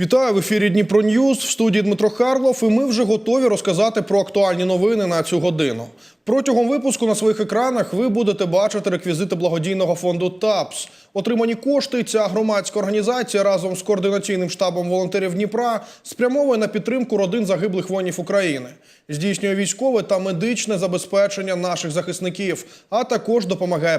Вітаю в ефірі Дніпро Ньюз в студії Дмитро Харлов. І ми вже готові розказати про актуальні новини на цю годину. Протягом випуску на своїх екранах ви будете бачити реквізити благодійного фонду ТАПС. Отримані кошти ця громадська організація разом з координаційним штабом волонтерів Дніпра спрямовує на підтримку родин загиблих воїнів України, здійснює військове та медичне забезпечення наших захисників, а також допомагає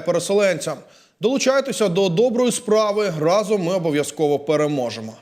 переселенцям. Долучайтеся до доброї справи. Разом ми обов'язково переможемо.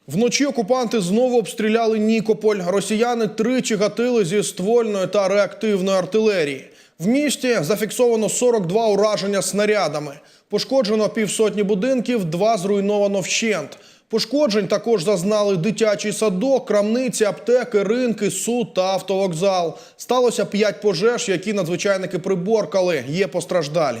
Вночі окупанти знову обстріляли Нікополь. Росіяни тричі гатили зі ствольної та реактивної артилерії. В місті зафіксовано 42 ураження снарядами. Пошкоджено півсотні будинків, два зруйновано вщент. Пошкоджень також зазнали дитячий садок, крамниці, аптеки, ринки, суд та автовокзал. Сталося п'ять пожеж, які надзвичайники приборкали. Є постраждалі.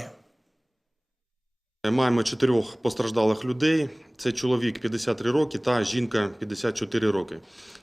Маємо чотирьох постраждалих людей. Це чоловік 53 роки та жінка 54 роки.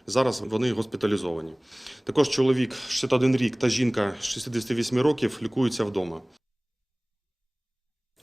Зараз вони госпіталізовані. Також чоловік 61 рік та жінка 68 років лікуються вдома.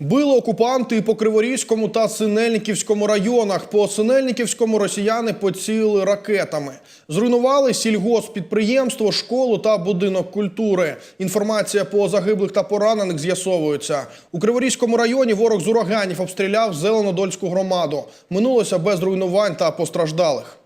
Били окупанти по Криворізькому та Синельниківському районах. По Синельниківському росіяни поцілили ракетами. Зруйнували сільгоспідприємство, школу та будинок культури. Інформація по загиблих та поранених з'ясовується. У Криворізькому районі ворог з ураганів обстріляв Зеленодольську громаду. Минулося без руйнувань та постраждалих.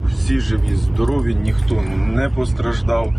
Всі живі, здорові, ніхто не постраждав.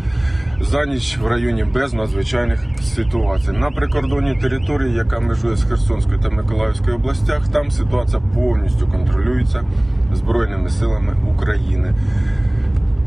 За ніч в районі без надзвичайних ситуацій. На прикордонній території, яка межує з Херсонською та Миколаївською областях, там ситуація повністю контролюється Збройними силами України.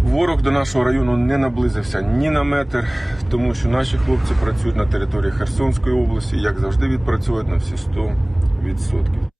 Ворог до нашого району не наблизився ні на метр, тому що наші хлопці працюють на території Херсонської області, як завжди відпрацьовують на всі 100%.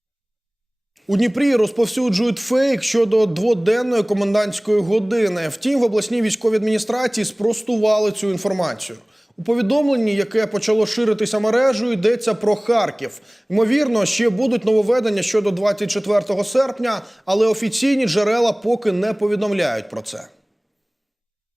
У Дніпрі розповсюджують фейк щодо дводенної комендантської години. Втім, в обласній військовій адміністрації спростували цю інформацію. У повідомленні, яке почало ширитися мережею, йдеться про Харків. Ймовірно, ще будуть нововведення щодо 24 серпня, але офіційні джерела поки не повідомляють про це.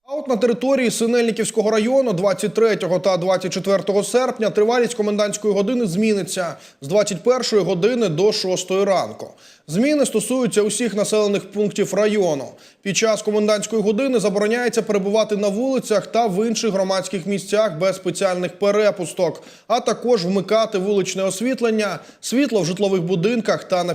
А от на території Синельниківського району 23 та 24 серпня тривалість комендантської години зміниться з 21 години до 6 ранку. Зміни стосуються усіх населених пунктів району. Під час комендантської години забороняється перебувати на вулицях та в інших громадських місцях без спеціальних перепусток, а також вмикати вуличне освітлення, світло в житлових будинках та на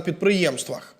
підприємствах.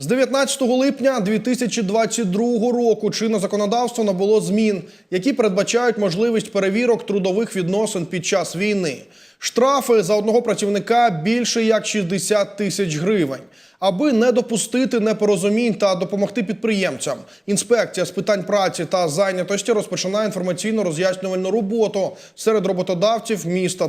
З 19 липня 2022 року чинне законодавство набуло змін, які передбачають можливість перевірок трудових відносин під час війни. Штрафи за одного працівника більше як 60 тисяч гривень. Аби не допустити непорозумінь та допомогти підприємцям, інспекція з питань праці та зайнятості розпочинає інформаційно роз'яснювальну роботу серед роботодавців міста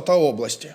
та області.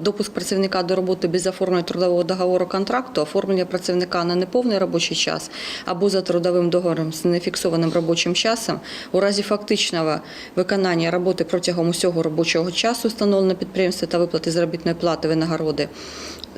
Допуск працівника до роботи без оформлення трудового договору контракту, оформлення працівника на неповний робочий час або за трудовим договором з нефіксованим робочим часом у разі фактичного виконання роботи протягом усього робочого часу, встановленого підприємстві та виплати заробітної плати винагороди.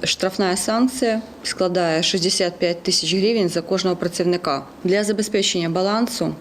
Штрафна санкція складає 65 тисяч гривень за кожного працівника. Для забезпечення балансу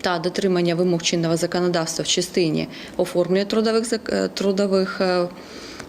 та дотримання вимог чинного законодавства в частині оформлення трудових е, трудових е,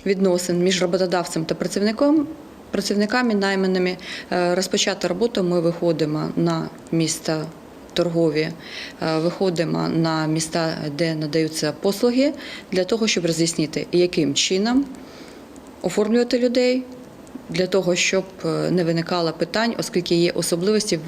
відносин між роботодавцем та працівником. Працівниками найманими е, розпочати роботу ми виходимо на міста торгові, е, виходимо на міста, де надаються послуги, для того, щоб роз'яснити, яким чином оформлювати людей, для того, щоб е, не виникало питань, оскільки є особливості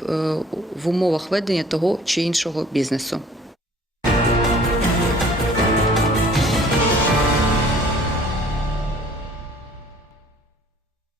в умовах ведення того чи іншого бізнесу.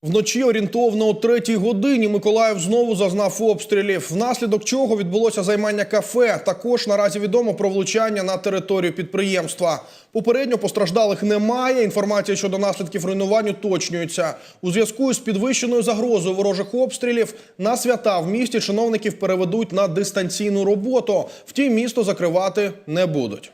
Вночі орієнтовно о третій годині Миколаїв знову зазнав обстрілів, внаслідок чого відбулося займання кафе. Також наразі відомо про влучання на територію підприємства. Попередньо постраждалих немає. Інформація щодо наслідків руйнувань уточнюється. У зв'язку з підвищеною загрозою ворожих обстрілів на свята в місті чиновників переведуть на дистанційну роботу. Втім, місто закривати не будуть.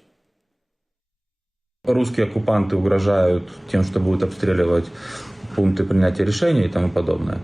Русские оккупанты угрожают тем, что будут обстреливать пункты принятия решений и тому подобное.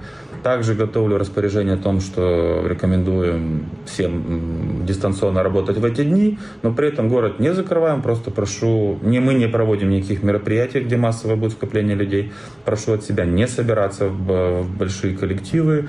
Также готовлю распоряжение о том, что рекомендуем всем дистанционно работать в эти дни, но при этом город не закрываем. Просто прошу, не, мы не проводим никаких мероприятий, где массовое будет скопление людей. Прошу от себя не собираться в, в большие коллективы.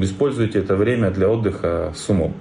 Используйте это время для отдыха с умом.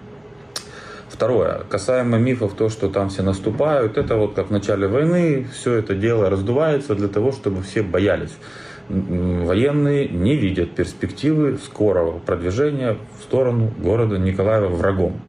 Второе. Касаемо мифов, то, что там все наступают, это вот как в начале войны, все это дело раздувается для того, чтобы все боялись. Военные не видят перспективы скорого продвижения в сторону города Николаева врагом.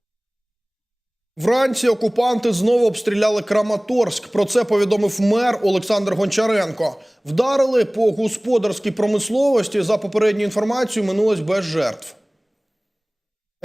Вранці окупанти знову обстріляли Краматорськ. Про це повідомив мер Олександр Гончаренко. Вдарили по господарській промисловості. За попередньою інформацією, минулось без жертв.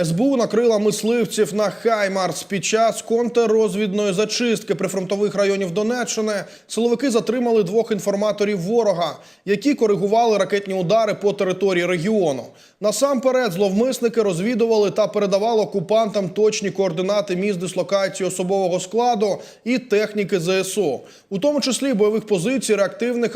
СБУ накрила мисливців на Хаймарс під час контррозвідної зачистки прифронтових районів Донеччини. Силовики затримали двох інформаторів ворога, які коригували ракетні удари по території регіону. Насамперед, зловмисники розвідували та передавали окупантам точні координати місць дислокації особового складу і техніки ЗСУ, у тому числі бойових позицій реактивних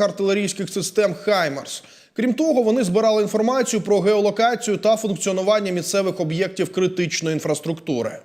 артилерійських систем Хаймарс. Крім того, вони збирали інформацію про геолокацію та функціонування місцевих об'єктів критичної інфраструктури.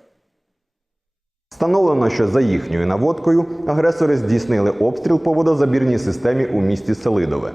Встановлено, що за їхньою наводкою агресори здійснили обстріл по водозабірній системі у місті Селидове.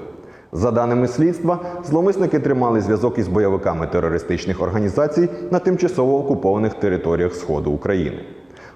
За даними слідства, зловмисники тримали зв'язок із бойовиками терористичних організацій на тимчасово окупованих територіях Сходу України.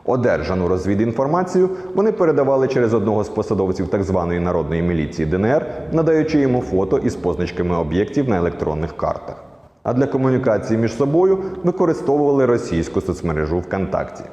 Одержану розвідінформацію вони передавали через одного з посадовців так званої народної міліції ДНР, надаючи йому фото із позначками об'єктів на електронних картах. А для комунікації між собою використовували російську соцмережу ВКонтакті.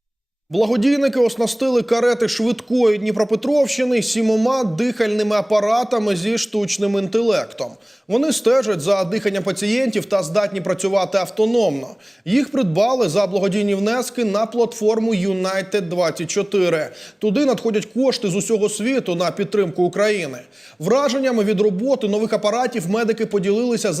Благодійники оснастили карети швидкої Дніпропетровщини сімома дихальними апаратами зі штучним інтелектом. Вони стежать за диханням пацієнтів та здатні працювати автономно. Їх придбали за благодійні внески на платформу United 24 Туди надходять кошти з усього світу на підтримку України. Враженнями від роботи нових апаратів медики поділилися з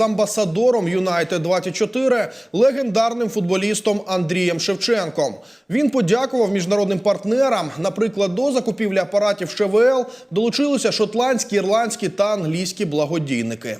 амбасадором United 24 легендарним футболістом Андрієм Шевченком. Він подякував міжнародним партнерам. Наприклад, до закупівлі апаратів ШВЛ долучилися шотландські, ірландські та англійські благодійники.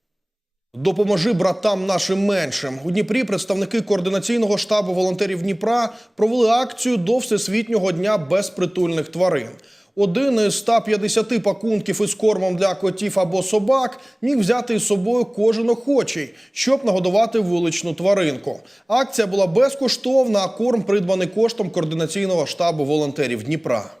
Допоможи братам нашим меншим. У Дніпрі представники координаційного штабу волонтерів Дніпра провели акцію до Всесвітнього дня безпритульних тварин. Один із 150 пакунків із кормом для котів або собак міг взяти із собою кожен охочий, щоб нагодувати вуличну тваринку. Акція була безкоштовна, а корм придбаний коштом координаційного штабу волонтерів Дніпра.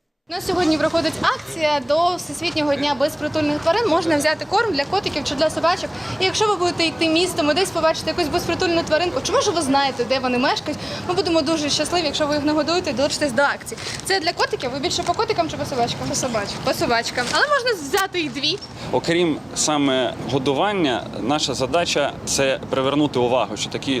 У нас сьогодні проходить акція до Всесвітнього дня безпритульних тварин. Можна взяти корм для котиків чи для собачок. І якщо ви будете йти містом і десь побачите якусь безпритульну тваринку, чи може ви знаєте, де вони мешкають, ми будемо дуже щасливі, якщо ви їх нагодуєте і долучитесь до акції. Це для котиків. Ви більше по котикам чи по собачкам? По собачкам. По собачкам. Але можна взяти і дві. Окрім саме годування, наша задача це привернути увагу, що такі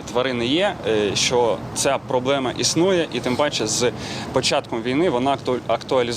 тварини є, е, що ця проблема існує, і тим паче з початком війни вона акту-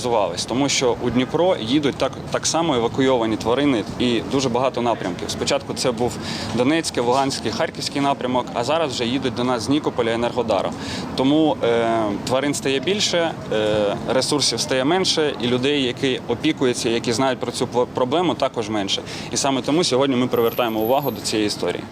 актуалізувалась, тому що у Дніпро їдуть так, так само евакуйовані тварини і дуже багато напрямків. Спочатку це був Донецький, Луганський, Харківський напрямок, а зараз вже їдуть до нас з Нікополя Енергодару. Тому е, тварин стає більше, е, ресурсів стає менше, і людей, які опікуються, які знають про цю проблему, також менше. І саме тому сьогодні ми привертаємо увагу до цієї історії.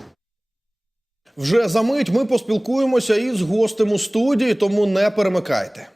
Вже за мить ми поспілкуємося із гостем у студії, тому не перемикайте.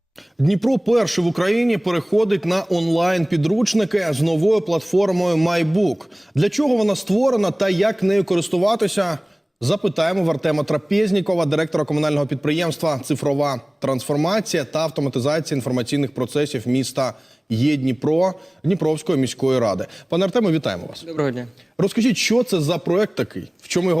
Дніпро перший в Україні переходить на онлайн підручники з новою платформою MyBook. Для чого вона створена та як нею користуватися? Запитаємо в Артема Трапезнікова, директора комунального підприємства Цифрова трансформація та автоматизація інформаційних процесів міста є Дніпро Дніпровської міської ради. Пане Артеме, вітаємо вас. Доброго дня. Розкажіть, що це за проект такий? В чому його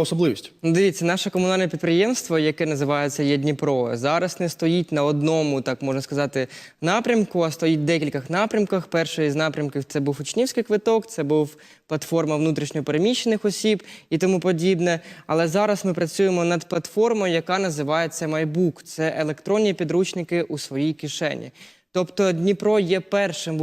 особливість? Дивіться, наше комунальне підприємство, яке називається «Є Дніпро», зараз не стоїть на одному, так можна сказати, напрямку, а стоїть в декількох напрямках. Перший з напрямків це був учнівський квиток, це був платформа внутрішньопереміщених осіб і тому подібне. Але зараз ми працюємо над платформою, яка називається MyBook. Це електронні підручники у своїй кишені. Тобто Дніпро є першим в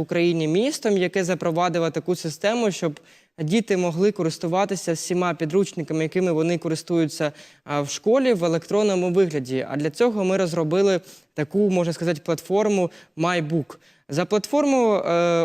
Україні містом, яке запровадило таку систему, щоб діти могли користуватися всіма підручниками, якими вони користуються в школі в електронному вигляді. А для цього ми розробили таку, можна сказати, платформу MyBook. За платформу е,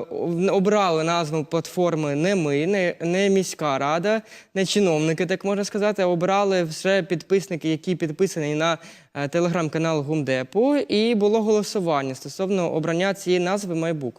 обрали назву платформи не ми, не, не міська рада, не чиновники, так можна сказати. а Обрали вже підписники, які підписані на е, телеграм-канал Гумдепу, і було голосування стосовно обрання цієї назви MyBook.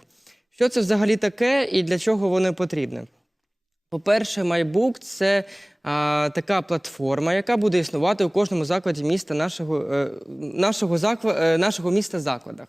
Що це взагалі таке і для чого воно потрібне? По-перше, MyBook – це а, така платформа, яка буде існувати у кожному закладі міста нашого, е, нашого, закла, е, нашого міста закладах.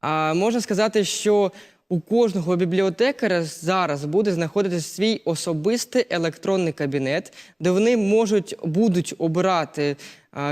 А, можна сказати, що у кожного бібліотекаря зараз буде знаходитися свій особистий електронний кабінет, де вони можуть будуть обирати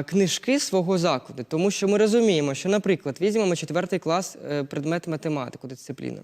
книжки свого закладу. Тому що ми розуміємо, що, наприклад, візьмемо четвертий клас е, предмет математику, дисципліну.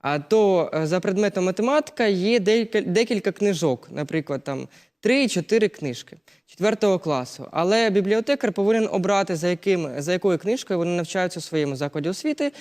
А то е, за предметом математика є декілька книжок, наприклад, там 3-4 книжки четвертого класу. Але бібліотекар повинен обрати, за, яким, за якою книжкою вони навчаються у своєму закладі освіти.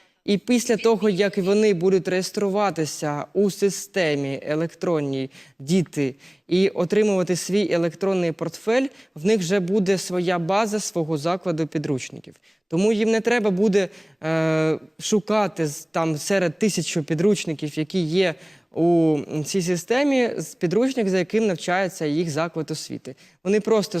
І після того, як вони будуть реєструватися у системі електронній діти і отримувати свій електронний портфель, в них вже буде своя база свого закладу підручників. Тому їм не треба буде е, шукати там серед тисячі підручників, які є у цій системі, підручник, за яким навчається їх заклад освіти. Вони просто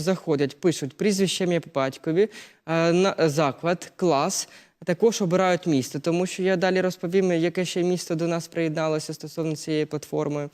заходять, пишуть прізвище ім'я батькові, е, на, заклад, клас. Також обирають місто, тому що я далі розповім, яке ще місто до нас приєдналося стосовно цієї платформи.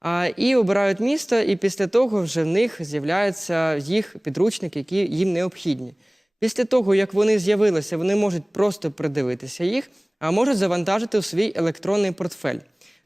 А, і обирають місто, і після того вже в них з'являються їх підручники, які їм необхідні. Після того, як вони з'явилися, вони можуть просто придивитися їх, а можуть завантажити у свій електронний портфель.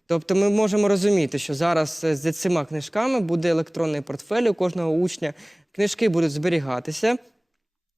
Тобто ми можемо розуміти, що зараз е, з цими книжками буде електронний портфель у кожного учня. Книжки будуть зберігатися.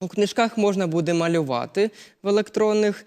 У книжках можна буде малювати в електронних.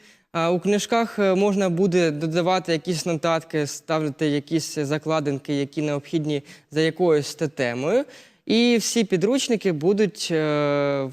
У книжках е, можна буде додавати якісь нотатки, ставити якісь закладинки, які необхідні за якоюсь темою. І всі підручники будуть е,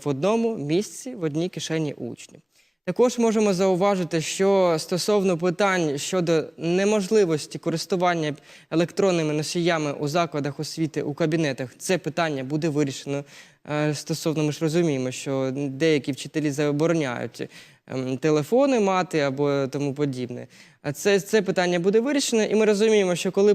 в одному місці, в одній кишені учнів. Також можемо зауважити, що стосовно питань щодо неможливості користування електронними носіями у закладах освіти у кабінетах, це питання буде вирішено. Е, Стосовно, ми ж розуміємо, що деякі вчителі забороняють ем, телефони мати або тому подібне. А це, це питання буде вирішено, і ми розуміємо, що коли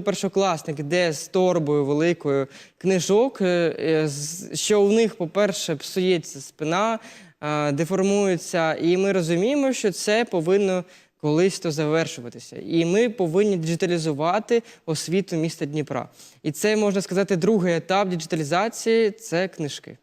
першокласник йде з торбою великою книжок, е, е, що у них, по-перше, псується спина, е, деформується, і ми розуміємо, що це повинно колись то завершуватися. І ми повинні діджиталізувати освіту міста Дніпра. І це можна сказати другий етап діджиталізації це книжки.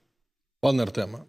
Пане Артеме,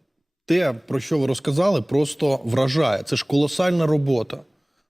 те, про що ви розказали, просто вражає. Це ж колосальна робота.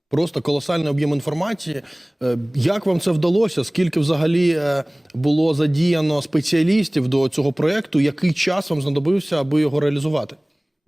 Просто колосальний об'єм інформації. Е, Як вам це вдалося? Скільки взагалі е, було задіяно спеціалістів до цього проєкту? Який час вам знадобився, аби його реалізувати?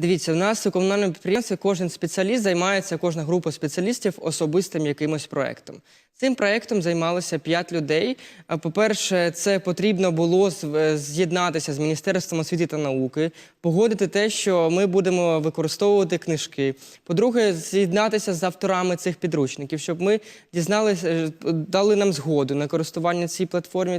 Дивіться, у нас у комунальному підприємстві кожен спеціаліст займається, кожна група спеціалістів особистим якимось проектом. Цим проектом займалося п'ять людей. А, По-перше, це потрібно було е, з'єднатися з Міністерством освіти та науки, погодити те, що ми будемо використовувати книжки. По-друге, з'єднатися з авторами цих підручників, щоб ми дізналися, е, дали нам згоду на користування цій платформі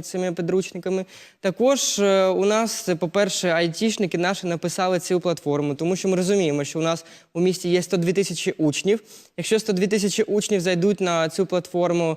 цими підручниками. Також е, у нас, е, по-перше, айтішники наші написали цю платформу, тому що ми розуміємо, що у нас у місті є 102 тисячі учнів. Якщо 102 тисячі учнів зайдуть на цю платформу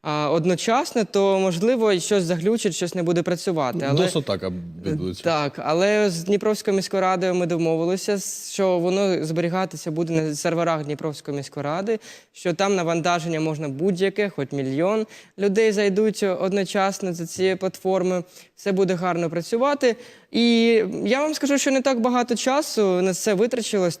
а, одночасно, то можливо щось заглючить, щось не буде працювати. Але... Досить так відбудеться. Так, але з Дніпровською міською радою ми домовилися, що воно зберігатися буде на серверах Дніпровської міської ради, що там навантаження можна будь-яке, хоч мільйон людей зайдуть одночасно за цією платформою. Все буде гарно працювати. І я вам скажу, що не так багато часу на це витрачилось,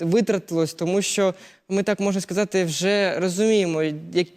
витратилось, тому що ми так можна сказати, вже розуміємо,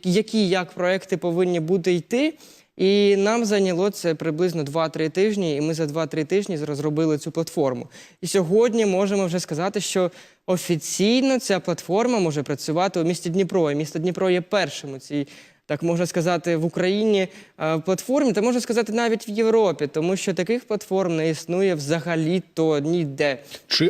які як проекти повинні бути йти. І нам зайняло це приблизно 2-3 тижні, і ми за 2-3 тижні розробили цю платформу. І сьогодні можемо вже сказати, що офіційно ця платформа може працювати у місті Дніпро. І місто Дніпро є першим у цій, так можна сказати, в Україні е, платформі, та можна сказати навіть в Європі, тому що таких платформ не існує взагалі-то ніде. Чи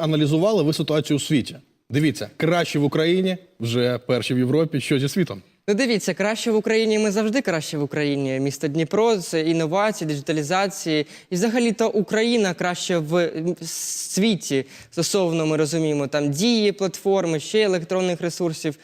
аналізували ви ситуацію у світі? Дивіться, краще в Україні, вже перші в Європі, що зі світом. Ну, дивіться, краще в Україні. Ми завжди краще в Україні. Місто Дніпро це інновації, диджиталізації. І взагалі то Україна краще в світі. Стосовно ми розуміємо там дії, платформи, ще електронних ресурсів.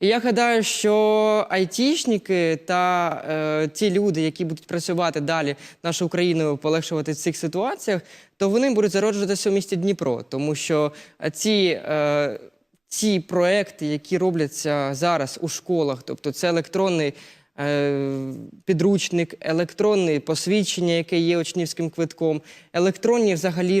І я гадаю, що айтішники та е, ті люди, які будуть працювати далі нашу Україну полегшувати в цих ситуаціях, то вони будуть зароджуватися у місті Дніпро, тому що ці. Е, ці проекти, які робляться зараз у школах, тобто це електронний е, підручник, електронне посвідчення, яке є учнівським квитком, електронні взагалі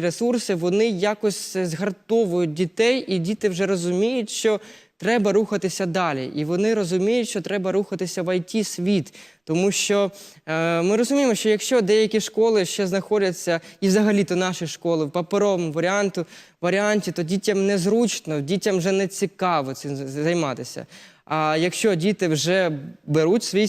ресурси, вони якось згартовують дітей, і діти вже розуміють, що треба рухатися далі. І вони розуміють, що треба рухатися в it світ тому що е, ми розуміємо, що якщо деякі школи ще знаходяться, і взагалі-то наші школи в паперовому варіанту, варіанті, то дітям незручно, дітям вже не цікаво цим займатися. А якщо діти вже беруть свій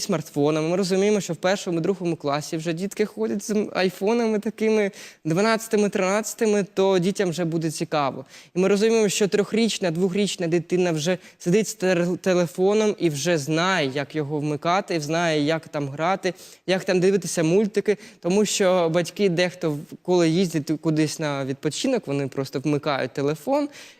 смартфон, ми розуміємо, що в першому, другому класі вже дітки ходять з айфонами такими 12-13, то дітям вже буде цікаво. І ми розуміємо, що трьохрічна, двохрічна дитина вже сидить з телефоном і вже знає, як його вмикати, знає, як там грати, як там дивитися мультики. Тому що батьки дехто, коли їздять кудись на відпочинок, вони просто вмикають телефон,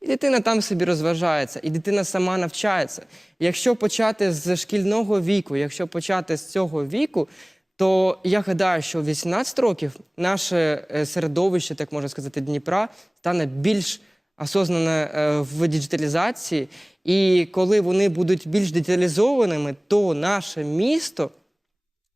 і дитина там собі розважається, і дитина сама навчається. Якщо почати з шкільного віку, якщо почати з цього віку, то я гадаю, що в 18 років наше е, середовище, так можна сказати, Дніпра стане більш осознане е, в діджиталізації. І коли вони будуть більш деталізованими, то наше місто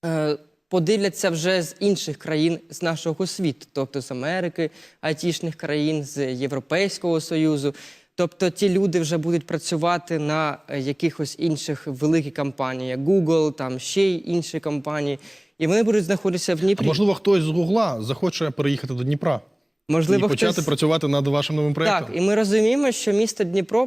е, подивляться вже з інших країн з нашого світу, тобто з Америки, айтішних країн, з Європейського Союзу. Тобто ті люди вже будуть працювати на е, якихось інших великих компаніях, як Google, там ще й інші компанії, і вони будуть знаходитися в А можливо, хтось з Гугла захоче переїхати до Дніпра Можливо, і почати хтось- працювати над вашим новим проєктом. Так, і ми розуміємо, що місто Дніпро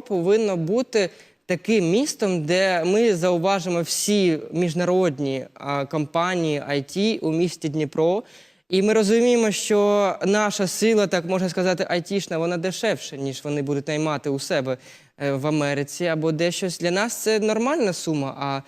повинно бути таким містом, де ми зауважимо всі міжнародні а, компанії IT у місті Дніпро. І ми розуміємо, що наша сила, так можна сказати, айтішна, вона дешевша, ніж вони будуть наймати у себе е, в Америці або дещось. Для нас це нормальна сума. А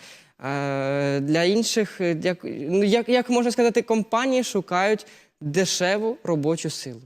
е, для інших, е, як, ну, як, як можна сказати, компанії шукають дешеву робочу силу.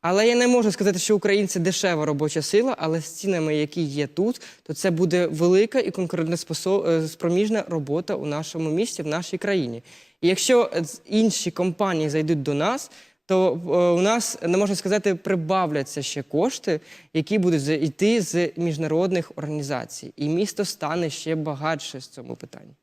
Але я не можу сказати, що українці дешева робоча сила, але з цінами, які є тут, то це буде велика і конкурентоспроміжна робота у нашому місті, в нашій країні. І якщо інші компанії зайдуть до нас, то е, у нас не можна сказати, прибавляться ще кошти, які будуть йти з міжнародних організацій, і місто стане ще багатше з цьому питанні.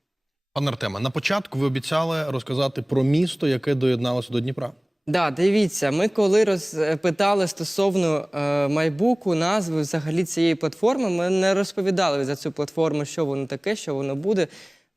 Пане Артеме, на початку ви обіцяли розказати про місто, яке доєдналося до Дніпра. Да, дивіться, ми коли розпитали стосовно е, майбуку, назви взагалі цієї платформи, ми не розповідали за цю платформу, що воно таке, що воно буде.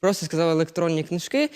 Просто сказали електронні книжки.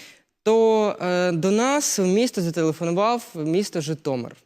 То е, до нас в місто зателефонував місто Житомир.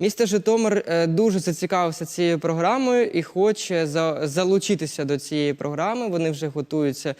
Місто Житомир е, дуже зацікавився цією програмою і хоче за, залучитися до цієї програми. Вони вже готуються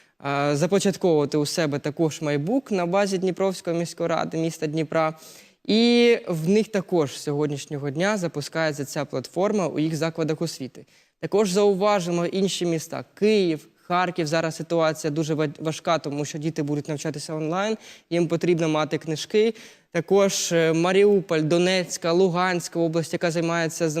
е, започатковувати у себе також майбук на базі Дніпровської міської ради міста Дніпра. І в них також з сьогоднішнього дня запускається ця платформа у їх закладах освіти. Також зауважимо інші міста: Київ, Харків. Зараз ситуація дуже важка, тому що діти будуть навчатися онлайн. Їм потрібно мати книжки. Також е, Маріуполь, Донецька, Луганська область, яка займається за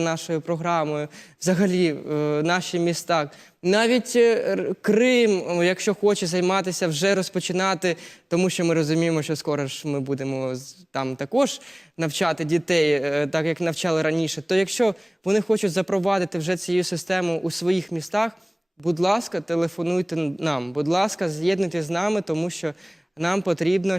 нашою програмою. Взагалі, е, наші міста. Навіть е, Крим, якщо хоче займатися, вже розпочинати, тому що ми розуміємо, що скоро ж ми будемо там також навчати дітей, так як навчали раніше. То якщо вони хочуть запровадити вже цю систему у своїх містах, будь ласка, телефонуйте нам. Будь ласка, з'єднуйтесь з нами, тому що нам потрібно,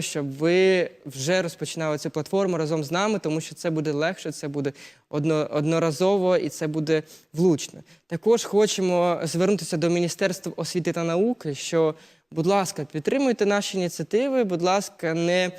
щоб ви вже розпочинали цю платформу разом з нами, тому що це буде легше, це буде одно, одноразово і це буде влучно. Також хочемо звернутися до Міністерства освіти та науки, що, будь ласка, підтримуйте наші ініціативи, будь ласка, не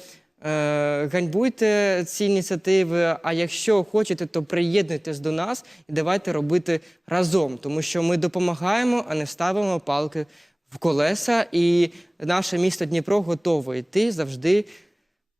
ганьбуйте ці ініціативи. А якщо хочете, то приєднуйтесь до нас і давайте робити разом, тому що ми допомагаємо, а не ставимо палки в колеса. І наше місто Дніпро готове йти завжди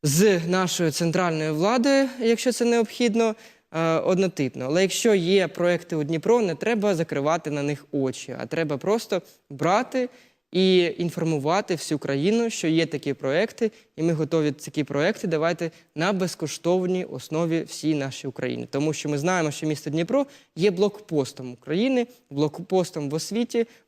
з нашою центральною владою, якщо це необхідно, е, однотипно. Але якщо є проекти у Дніпро, не треба закривати на них очі, а треба просто брати і інформувати всю країну, що є такі проекти, і ми готові такі проекти давати на безкоштовній основі всій нашій Україні. Тому що ми знаємо, що місто Дніпро є блокпостом України, блокпостом в освіті,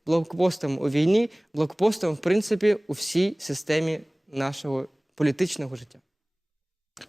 блокпостом у війні, блокпостом, в принципі, у всій системі нашого політичного життя.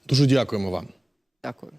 Дуже дякуємо вам. Дякую.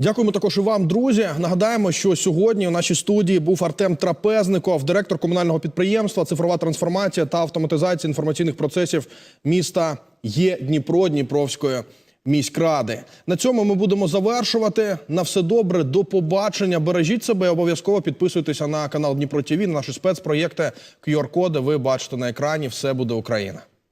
Дякуємо також і вам, друзі. Нагадаємо, що сьогодні у нашій студії був Артем Трапезников, директор комунального підприємства Цифрова трансформація та автоматизація інформаційних процесів міста є Дніпро Дніпровської міськради. На цьому ми будемо завершувати. На все добре, до побачення. Бережіть себе, обов'язково підписуйтеся на канал Дніпро ТВ, на наші спецпроєкти, QR-коди. Ви бачите на екрані. Все буде Україна.